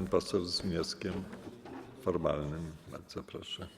Pan poseł z wnioskiem formalnym. Bardzo proszę.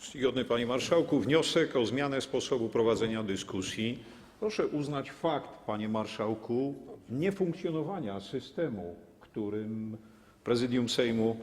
Czcigodny Panie Marszałku, wniosek o zmianę sposobu prowadzenia dyskusji. Proszę uznać fakt, Panie Marszałku, niefunkcjonowania systemu, którym Prezydium Sejmu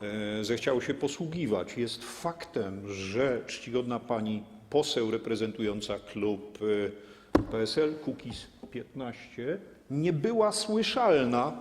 e, zechciało się posługiwać. Jest faktem, że czcigodna Pani poseł reprezentująca klub e, PSL Kukiz 15 nie była słyszalna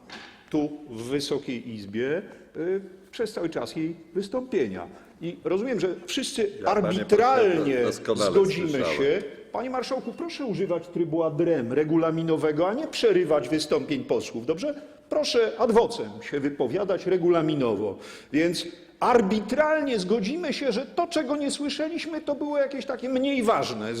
tu w Wysokiej Izbie y, przez cały czas jej wystąpienia. I rozumiem, że wszyscy Ja, arbitralnie zgodzimy słyszałem. się. Panie marszałku, proszę używać trybu ad rem regulaminowego, a nie przerywać wystąpień posłów, dobrze? Proszę ad vocem się wypowiadać regulaminowo. Więc arbitralnie zgodzimy się, że to, czego nie słyszeliśmy, to było jakieś takie mniej ważne z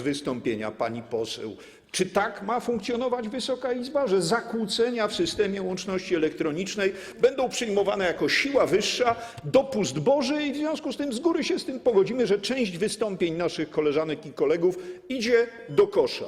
wystąpienia pani poseł. Czy tak ma funkcjonować Wysoka Izba, że zakłócenia w systemie łączności elektronicznej będą przyjmowane jako siła wyższa, dopust Boży i w związku z tym z góry się z tym pogodzimy, że część wystąpień naszych koleżanek i kolegów idzie do kosza.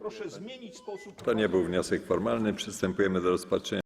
Proszę zmienić sposób. To nie był wniosek formalny. Przystępujemy do rozpatrzenia